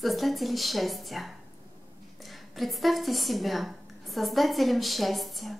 Создатели счастья. Представьте себя создателем счастья,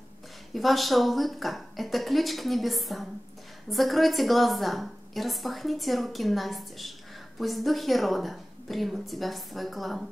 и ваша улыбка – это ключ к небесам. Закройте глаза и распахните руки настежь. Пусть духи рода примут тебя в свой клан.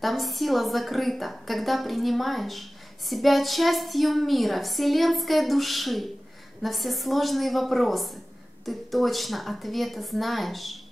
Там сила закрыта, когда принимаешь себя частью мира, вселенской души. На все сложные вопросы ты точно ответы знаешь.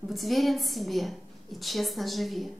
Будь верен себе и честно живи.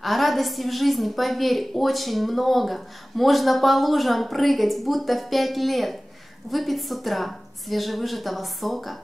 А радости в жизни, поверь, очень много. Можно по лужам прыгать, будто в пять лет. Выпить с утра свежевыжатого сока,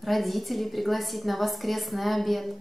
родителей пригласить на воскресный обед.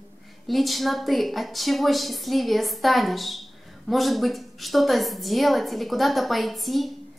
Лично ты от чего счастливее станешь? Может быть, что-то сделать или куда-то пойти?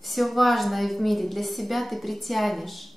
Все важное в мире для себя ты притянешь.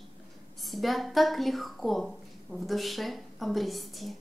Себя так легко в душе обрести.